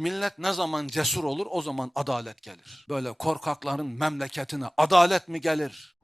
Millet ne zaman cesur olur o zaman adalet gelir. Böyle korkakların memleketine adalet mi gelir?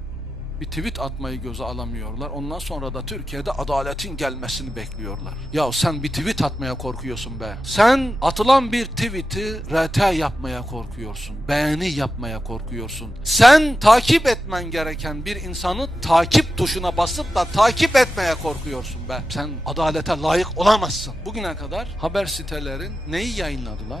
Bir tweet atmayı göze alamıyorlar. Ondan sonra da Türkiye'de adaletin gelmesini bekliyorlar. Ya sen bir tweet atmaya korkuyorsun be. Sen atılan bir tweet'i RT yapmaya korkuyorsun. Beğeni yapmaya korkuyorsun. Sen takip etmen gereken bir insanı takip tuşuna basıp da takip etmeye korkuyorsun be. Sen adalete layık olamazsın. Bugüne kadar haber sitelerin neyi yayınladılar?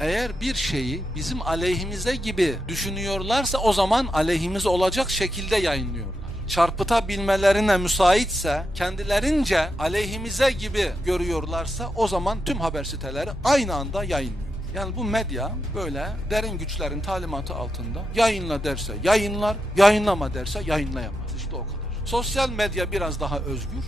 Eğer bir şeyi bizim aleyhimize gibi düşünüyorlarsa o zaman aleyhimize olacak şekilde yayınlıyorlar. Çarpıtabilmelerine müsaitse, kendilerince aleyhimize gibi görüyorlarsa o zaman tüm haber siteleri aynı anda yayınlıyor. Yani bu medya böyle derin güçlerin talimatı altında yayınla derse yayınlar, yayınlama derse yayınlayamaz. İşte o kadar. Sosyal medya biraz daha özgür.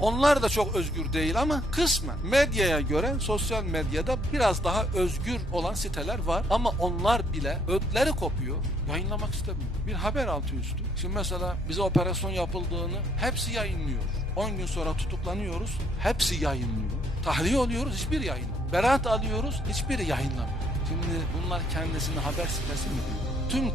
Onlar da çok özgür değil ama kısmen medyaya göre sosyal medyada biraz daha özgür olan siteler var. Ama onlar bile ödleri kopuyor. Yayınlamak istemiyor. Bir haber altı üstü. Şimdi mesela bize operasyon yapıldığını hepsi yayınlıyor. 10 gün sonra tutuklanıyoruz. Hepsi yayınlıyor. Tahliye oluyoruz. Hiçbir yayınlamıyor. Beraat alıyoruz. Hiçbiri yayınlamıyor. Şimdi bunlar kendisini haber sitesi mi diyor? Tüm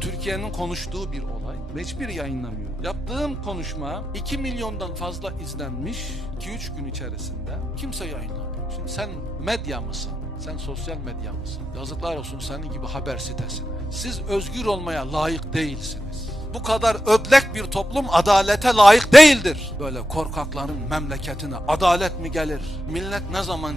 Türkiye'nin konuştuğu bir olay ve hiçbiri yayınlamıyor. Yaptığım konuşma 2 milyondan fazla izlenmiş 2-3 gün içerisinde kimse yayınlamıyor. Şimdi sen medya mısın? Sen sosyal medya mısın? Yazıklar olsun senin gibi haber sitesine. Siz özgür olmaya layık değilsiniz. Bu kadar ödlek bir toplum adalete layık değildir. Böyle korkakların memleketine adalet mi gelir? Millet ne zaman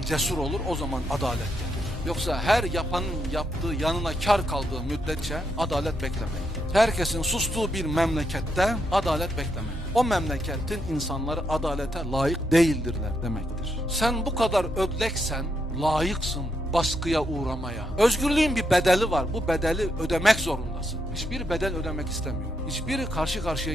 cesur olur o zaman adalet gelir. Yoksa her yapanın yaptığı yanına kar kaldığı müddetçe adalet beklemeyin. Herkesin sustuğu bir memlekette adalet beklemeyin. O memleketin insanları adalete layık değildirler demektir. Sen bu kadar ödleksen layıksın baskıya uğramaya. Özgürlüğün bir bedeli var. Bu bedeli ödemek zorundasın. Hiçbir bedel ödemek istemiyor. Hiçbiri karşı karşıya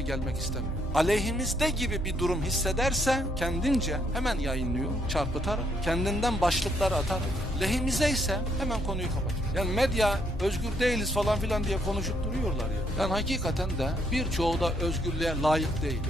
gelmek istemiyor. Aleyhimizde gibi bir durum hissederse kendince hemen yayınlıyor, çarpıtarak, kendinden başlıklar atarak. Lehimize ise hemen konuyu kapatıyor. Yani medya özgür değiliz falan filan diye konuşup duruyorlar ya. Yani hakikaten de birçoğu da özgürlüğe layık değil.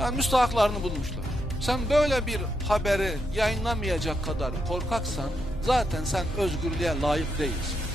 Yani müstahaklarını bulmuşlar. Sen böyle bir haberi yayınlamayacak kadar korkaksan zaten sen özgürlüğe layık değilsin.